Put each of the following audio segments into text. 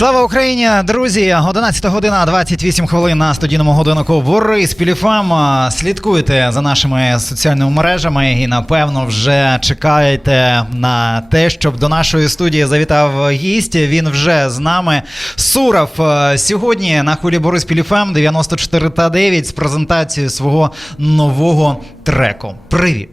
Слава Україні, друзі! 11 година 28 хвилин на студійному годиннику Борис Піліфем. Слідкуйте за нашими соціальними мережами і напевно вже чекаєте на те, щоб до нашої студії завітав гість. Він вже з нами. Суров сьогодні на хвилі Борис Піліфем 94 та 9 з презентацією свого нового треку. Привіт!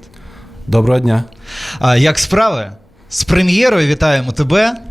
Доброго дня. Як справи? З прем'єрою вітаємо тебе.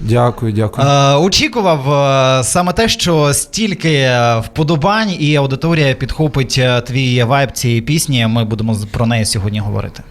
Дякую, дякую. Е, очікував е, саме те, що стільки е, вподобань і аудиторія підхопить е, твій вайб цієї пісні. Ми будемо про неї сьогодні говорити.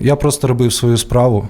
Я просто робив свою справу.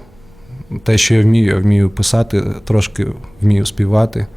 Те, що я вмію, я вмію писати, трошки вмію співати.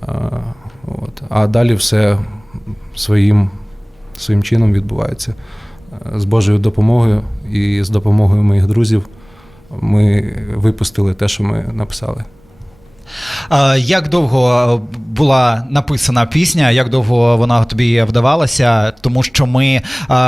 А, от. а далі все своїм, своїм чином відбувається. Е, З Божою допомогою і з допомогою моїх друзів ми випустили те, що ми написали. Як довго була написана пісня? Як довго вона тобі вдавалася? Тому що ми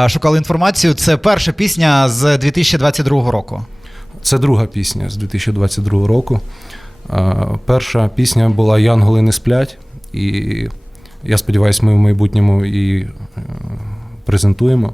шукали інформацію. Це перша пісня з 2022 року. Це друга пісня з 2022 року. Перша пісня була Янголи не сплять, і я сподіваюся, ми в майбутньому її е, презентуємо.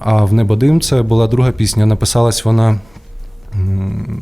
А в Небодим це була друга пісня. Написалась вона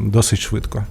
досить швидко.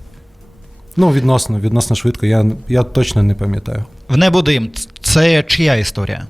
Ну, відносно, відносно швидко, я, я точно не пам'ятаю. В небудим. Це чия історія?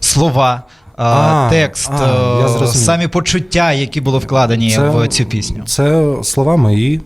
Слова. А, текст, а, я е, самі почуття, які були вкладені в цю пісню. Це слова мої.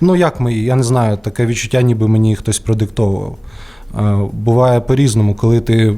Ну, як мої, я не знаю, таке відчуття, ніби мені хтось продиктовував. Е, Буває по-різному, коли ти, е,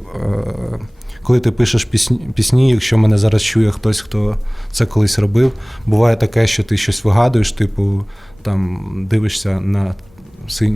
коли ти пишеш пісні, пісні, якщо мене зараз чує хтось, хто це колись робив, буває таке, що ти щось вигадуєш, типу, там дивишся на.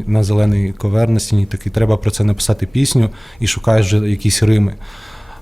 На зелений ковер на стіні, такий треба про це написати пісню і шукаєш вже якісь рими.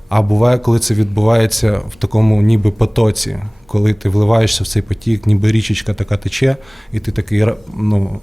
А буває, коли це відбувається в такому ніби потоці, коли ти вливаєшся в цей потік, ніби річечка така тече, і ти такий ну,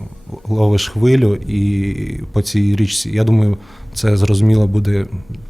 ловиш хвилю і по цій річці. Я думаю, це зрозуміло буде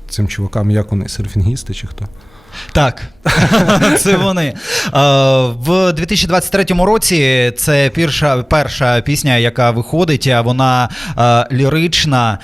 цим чувакам, як вони, серфінгісти чи хто. Так, це вони. В 2023 році це перша, перша пісня, яка виходить, а вона лірична.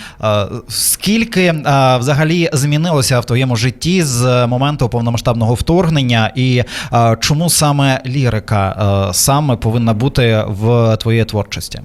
Скільки взагалі змінилося в твоєму житті з моменту повномасштабного вторгнення, і чому саме лірика саме повинна бути в твоїй творчості?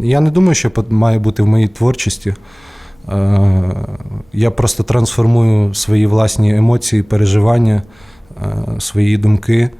Я не думаю, що має бути в моїй творчості. Е, Я просто трансформую свої власні емоції, переживання, е, свої думки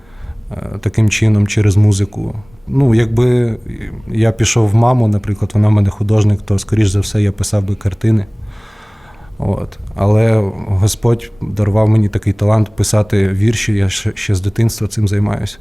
е, таким чином через музику. Ну, якби я пішов в маму, наприклад, вона в мене художник, то, скоріш за все, я писав би картини. От. Але Господь дарував мені такий талант писати вірші, я ще, з дитинства цим займаюся.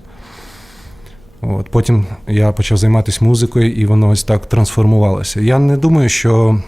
От. Потім я почав займатися музикою, і воно ось так трансформувалося. Я не думаю, що.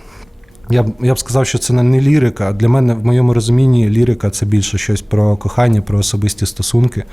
Я б, я б сказав, що це не- лірика. Для мене, в моєму розумінні, лірика це більше щось про кохання, про особисті стосунки.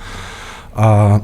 А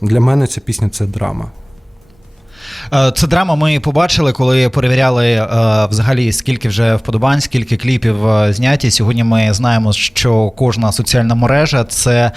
для мене ця пісня це драма. Е, Це драма ми побачили, коли перевіряли е, взагалі скільки вже вподобань, скільки кліпів е, зняті. Сьогодні ми знаємо, що кожна соціальна мережа це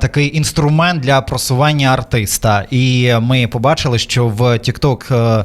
такий інструмент для просування артиста. І ми побачили, що в TikTok,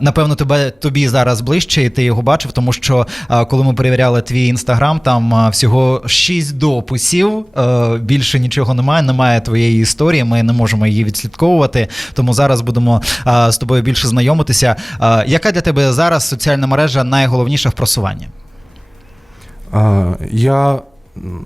напевно, тебе тобі зараз ближче, і ти його бачив, тому що коли ми перевіряли твій інстаграм, там всього 6 дописів. Більше нічого немає, немає твоєї історії. Ми не можемо її відслідковувати. Тому зараз будемо з тобою більше знайомитися. Яка для тебе зараз соціальна мережа найголовніша в просуванні? Я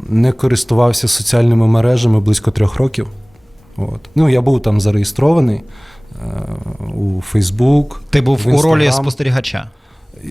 не користувався соціальними мережами близько трьох років. От. Ну, я був там зареєстрований е, у Facebook. Ти був у ролі спостерігача.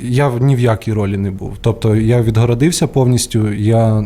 Я ні в якій ролі не був. Тобто я відгородився повністю, я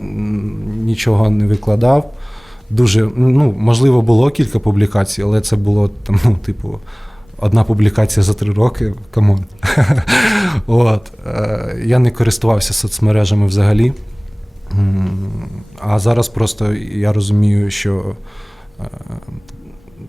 нічого не викладав. Дуже, ну, можливо, було кілька публікацій, але це було там, ну, типу, одна публікація за три роки. Камон. От. Е, Я не користувався соцмережами взагалі. А зараз просто я розумію, що е,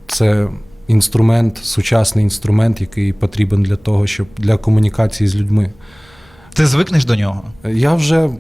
це інструмент, сучасний інструмент, який потрібен для того, щоб для комунікації з людьми. Ти звикнеш до нього? Я вже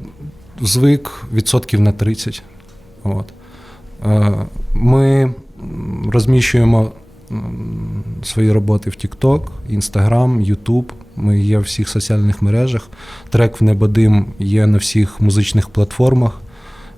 звик відсотків на 30. От. Е, Ми розміщуємо свої роботи в TikTok, Instagram, YouTube. Ми є в всіх соціальних мережах. Трек в Небодим є на всіх музичних платформах.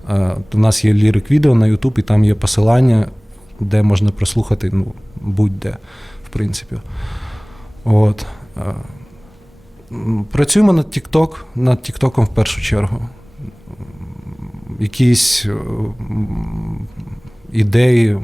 Е, У нас є лірик відео на YouTube, і там є посилання, де можна прослухати ну, будь-де, в принципі. От. Е, Працюємо над TikTok, над TikTok в першу чергу. Якісь е, ідеї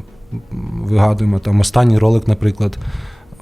вигадуємо. Там останній ролик, наприклад,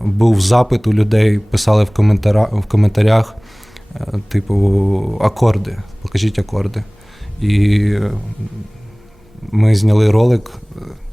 був запит у людей, писали в, коментара, в коментарях, е, типу, акорди. Покажіть акорди. І ми зняли ролик,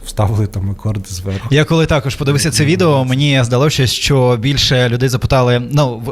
вставили там акорди зверху. Я коли також подивився це відео, мені здалося, що більше людей запитали, ну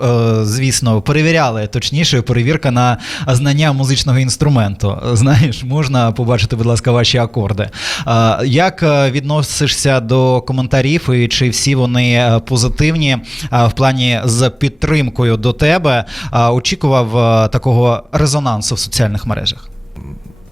е, звісно, перевіряли точніше, перевірка на знання музичного інструменту. Знаєш, можна побачити, будь ласка, ваші акорди. Е, Як е, відносишся до коментарів, і чи всі вони позитивні в плані з підтримкою до тебе? Очікував такого резонансу в соціальних мережах?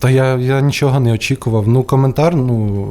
Та я, я нічого не очікував. Ну, коментар, ну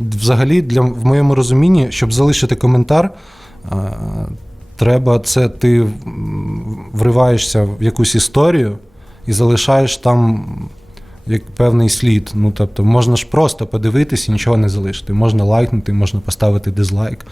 взагалі, для в моєму розумінні, щоб залишити коментар, а, треба це ти вриваєшся в якусь історію і залишаєш там як певний слід. Ну, тобто, можна ж просто подивитись і нічого не залишити. Можна лайкнути, можна поставити дизлайк,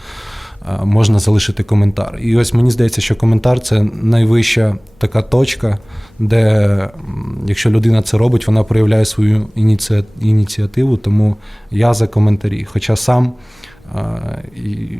можна залишити коментар. І ось мені здається, що коментар це найвища така точка, де, якщо людина це робить, вона проявляє свою ініціативу, тому я за коментарі. Хоча сам і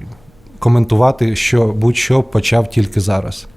коментувати, що будь-що почав тільки зараз.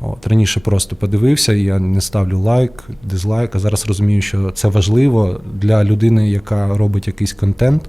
От, раніше просто подивився, я не ставлю лайк, дизлайк, а зараз розумію, що це важливо для людини, яка робить якийсь контент.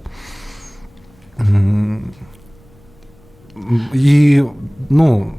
І, ну,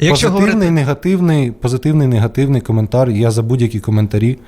Якщо позитивний, говорити- негативний, позитивний, негативний коментар. Я за будь-які коментарі.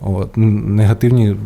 От, негативні,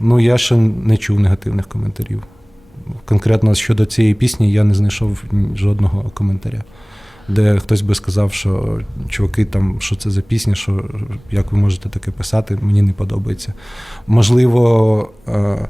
ну я ще не чув негативних коментарів. Конкретно щодо цієї пісні я не знайшов жодного коментаря, де хтось би сказав, що чуваки, там, що це за пісня, що як ви можете таке писати, мені не подобається. Можливо, е,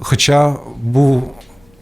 хоча був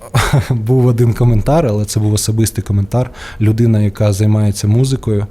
був один коментар, але це був особистий коментар. Людина, яка займається музикою.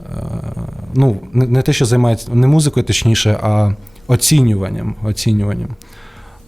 е, Ну, не, те, що займається не музикою, точніше, а оцінюванням. оцінюванням.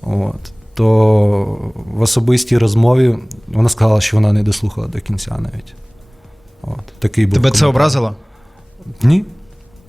От. То в особистій розмові вона сказала, що вона не дослухала до кінця навіть. От. Такий був Тебе це образило? Ні,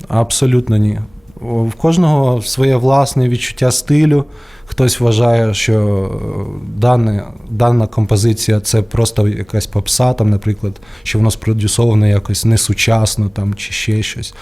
абсолютно ні. В кожного своє власне відчуття стилю. Хтось вважає, що е, дана, дана композиція це просто якась попса, там, наприклад, що воно спродюсовано якось несучасно там, чи ще щось.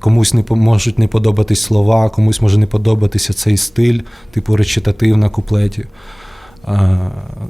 Комусь не можуть не подобатись слова, комусь може не подобатися цей стиль, типу речитатив на куплеті.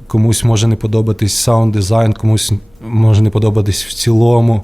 Комусь може не подобатись саунд-дизайн, комусь може не подобатись в цілому.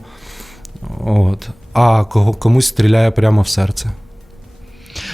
От. А комусь стріляє прямо в серце.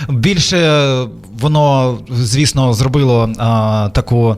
Більше воно, звісно, зробило а, таку.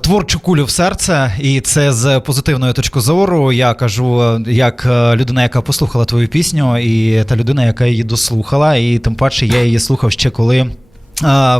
Творчу кулю в серце, і це з позитивної точки зору. Я кажу, як е, людина, яка послухала твою пісню, і та людина, яка її дослухала, і тим паче я її слухав ще коли.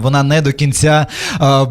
Вона не до кінця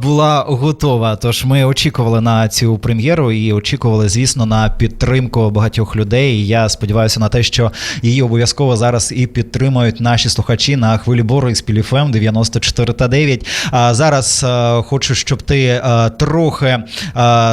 була готова. Тож ми очікували на цю прем'єру і очікували, звісно, на підтримку багатьох людей. І Я сподіваюся на те, що її обов'язково зараз і підтримують наші слухачі на хвилі бору із Піліфем 94 та 9. А зараз хочу, щоб ти трохи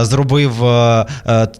зробив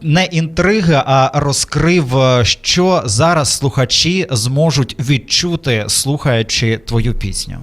не інтриги, а розкрив, що зараз слухачі зможуть відчути, слухаючи твою пісню.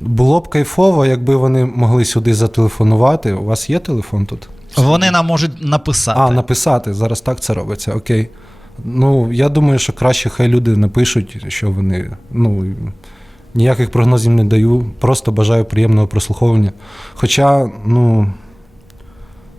Було б кайфово, якби вони могли сюди зателефонувати. У вас є телефон тут? Вони нам можуть написати. А, написати. Зараз так це робиться, окей. Ну, я думаю, що краще хай люди напишуть, що вони. Ну, ніяких прогнозів не даю, просто бажаю приємного прослуховування. Хоча, ну,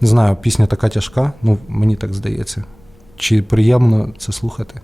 не знаю, пісня така тяжка, ну, мені так здається. Чи приємно це слухати?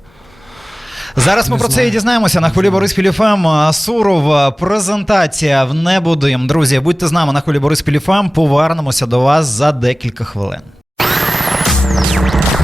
Зараз ми Не про це і дізнаємося на хвилі Борис Піліфем. Суров, презентація в Небудим. Друзі, будьте з нами на хвилі Борис Піліфем. Повернемося до вас за декілька хвилин.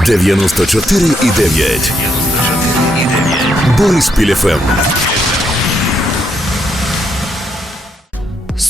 94,9. Борис ФМ.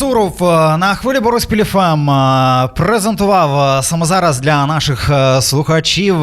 Суров е, на хвилі Бориспіль ФМ е, презентував е, саме зараз для наших слухачів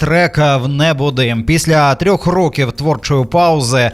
трек в небо дим. Після трьох років творчої паузи.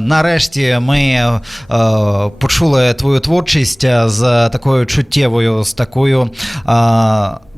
Нарешті ми почули твою творчість з такою чуттєвою, з такою.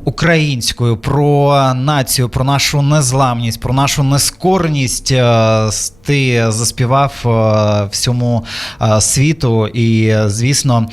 Українською про націю, про нашу незламність, про нашу нескорність е, ти заспівав е, всьому е, світу. І, звісно,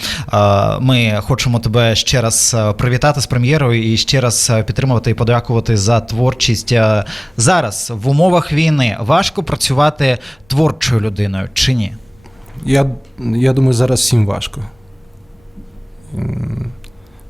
ми хочемо тебе ще раз привітати з прем'єрою і ще раз підтримувати і подякувати за творчість. Зараз в умовах війни важко працювати творчою людиною чи ні? Я, я думаю, зараз всім важко.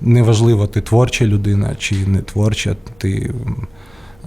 Неважливо, ти творча людина чи не творча, ти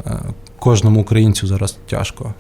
е, кожному українцю зараз тяжко.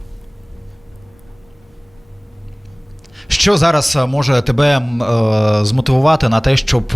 Що зараз е, може тебе е, змотивувати на те, щоб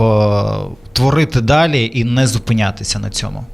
творити далі і не зупинятися на цьому?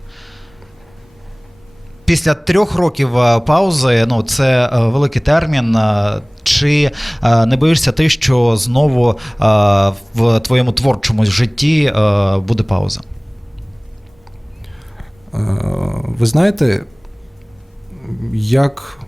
Після трьох років е, паузи, ну це е, великий термін. е, Чи не боїшся ти, що знову в твоєму творчому житті буде пауза? Ви знаєте, як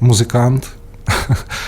музикант,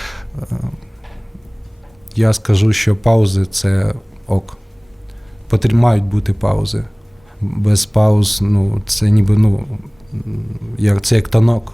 я скажу, що паузи це ок. Мають бути паузи. Без пауз, ну, це ніби, ну, як, це як танок.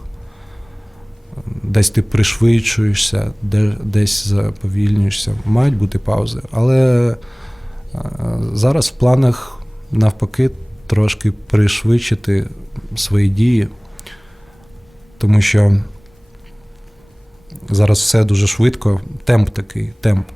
Десь ти пришвидшуєшся, де, десь заповільнюєшся. Мають бути паузи. Але е, зараз в планах навпаки трошки пришвидшити свої дії, тому що зараз все дуже швидко, темп такий, темп.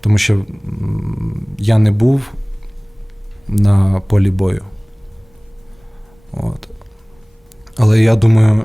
Тому що я не був на полі бою. От. Але я думаю,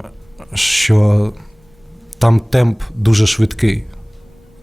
що там темп дуже швидкий,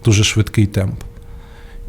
дуже швидкий темп.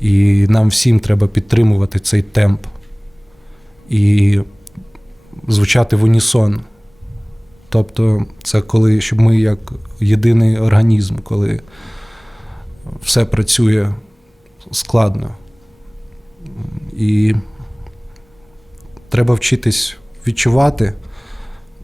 І нам всім треба підтримувати цей темп і звучати в унісон. Тобто, це коли, щоб ми як єдиний організм, коли все працює складно. І треба вчитись відчувати,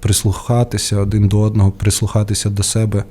прислухатися один до одного, прислухатися до себе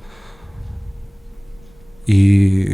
і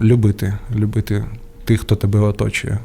любити, любити тих, хто тебе оточує.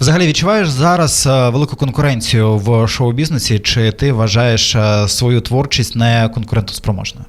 Взагалі відчуваєш зараз е, велику конкуренцію в шоу-бізнесі, чи ти вважаєш е, свою творчість не конкурентоспроможною?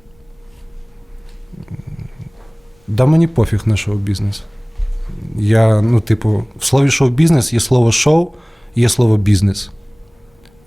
Да мені пофіг на шоу-бізнес. Я, ну, типу, в слові шоу-бізнес є слово шоу, є слово бізнес.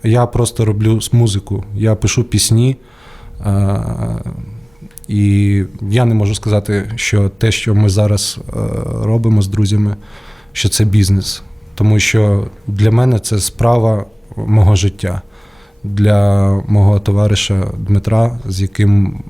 Я просто роблю музику, я пишу пісні. А, і я не можу сказати, що те, що ми зараз е, робимо з друзями, що це бізнес. Тому що для мене це справа мого життя. Для мого товариша Дмитра, з яким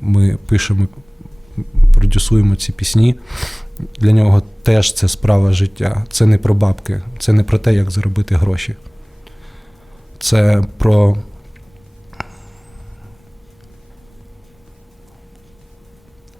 ми пишемо продюсуємо ці пісні. Для нього теж це справа життя. Це не про бабки, це не про те, як заробити гроші. Це про.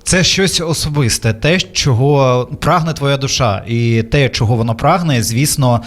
Це щось особисте, те, чого прагне твоя душа, і те, чого воно прагне, звісно,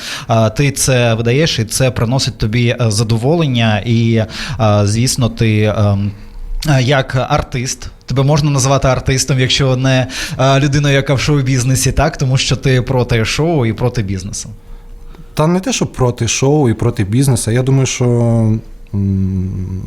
ти це видаєш, і це приносить тобі е, задоволення. І, е, звісно, ти. ем, е, Як артист, тебе можна називати артистом, якщо не людиною, яка в шоу-бізнесі, так тому що ти проти шоу і проти бізнесу. Та не те, що проти шоу і проти бізнесу. Я думаю, що. м,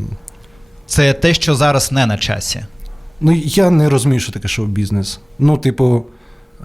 Це те, що зараз не на часі. Ну, я не розумію, що таке шоу-бізнес. Ну, типу,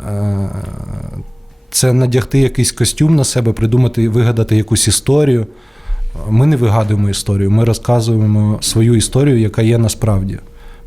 е- це надягти якийсь костюм на себе, придумати, вигадати якусь історію. Ми не вигадуємо історію, ми розказуємо свою історію, яка є насправді.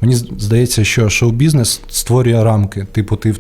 Мені з- здається, що шоу-бізнес створює рамки. Типу, ти в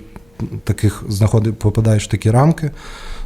таких знаходи, попадаєш в такі рамки,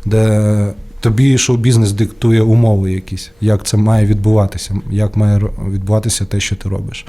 де тобі шоу-бізнес диктує умови якісь, як це має відбуватися, як має відбуватися те, що ти робиш.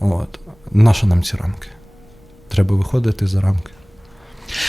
От. Нащо нам ці рамки? Треба виходити за рамки.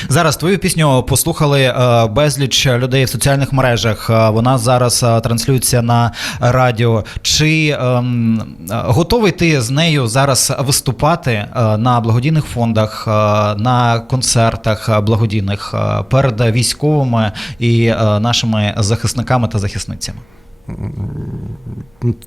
Зараз твою пісню послухали е, безліч людей в соціальних мережах. Е, Вона зараз е, транслюється на радіо. Чи ем, готовий ти з нею зараз виступати на благодійних фондах, на концертах благодійних перед військовими і нашими захисниками та захисницями?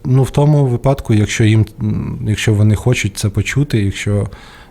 Ну, в тому випадку, якщо їм, якщо вони хочуть це почути, якщо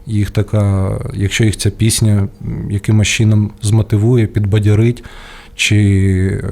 їх така, якщо їх ця пісня якимось чином змотивує, підбадьорить, чи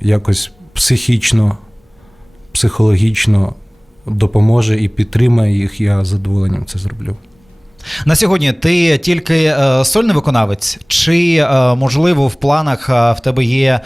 якось психічно, психологічно допоможе і підтримає їх, я з задоволенням це зроблю. На сьогодні ти тільки е, сольний виконавець, чи е, можливо в планах е, в тебе є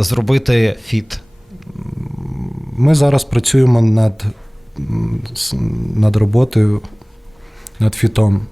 зробити фіт? Ми зараз працюємо над, над роботою, над фітом.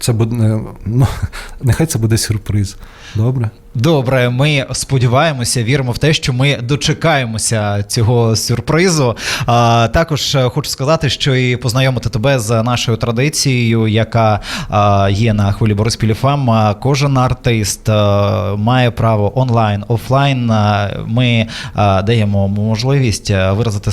Це буде, ну, нехай це буде сюрприз. Добре? Добре, ми сподіваємося, віримо в те, що ми дочекаємося цього сюрпризу. А, також е, хочу сказати, що і познайомити тебе з нашою традицією, яка а, є на хвилі Бориспіль ФМ. Кожен артист а, має право онлайн, офлайн. А, Ми а, даємо можливість виразити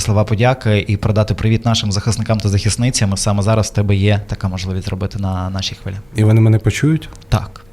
слова подяки і передати привіт нашим захисникам та захисницям. Саме зараз в тебе є така можливість зробити на нашій хвилі. І вони мене почують? Так.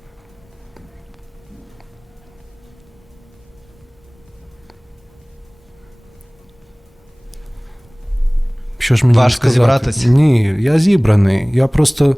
Що ж мені Важко сказати? зібратись? Ні, я зібраний. Я просто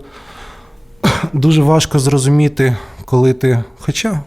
дуже важко зрозуміти, коли ти. Хоча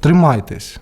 тримайтесь.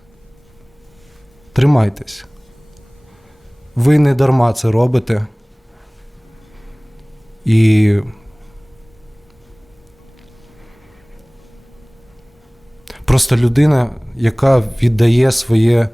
Тримайтесь. Ви не дарма це робите. І просто людина, яка віддає своє,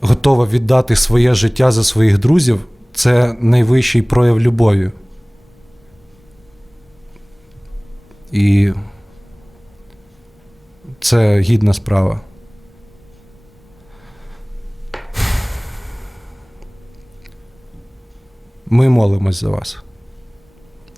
готова віддати своє життя за своїх друзів, це найвищий прояв любові. І це гідна справа. Ми молимось за вас.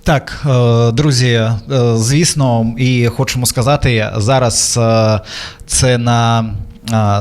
Так, е, друзі, е, звісно, і хочемо сказати, зараз е, це на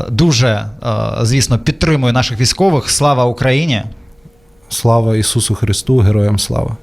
дуже, звісно, підтримує наших військових. Слава Україні! Слава Ісусу Христу, героям слава!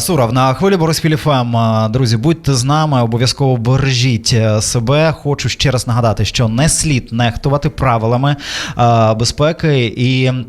Сурав, на хвилі. Е, Друзі, будьте з нами, обов'язково бережіть е, себе. Хочу ще раз нагадати, що не слід нехтувати правилами е, безпеки і. е,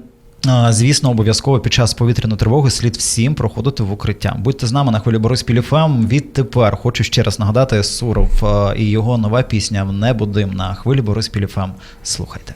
Звісно, обов'язково під час повітряної тривоги слід всім проходити в укриття. Будьте з нами на хвилі Бориспіль ФМ. Відтепер хочу ще раз нагадати Суров і його нова пісня «Не будим» на хвилі Бориспіль ФМ. Слухайте.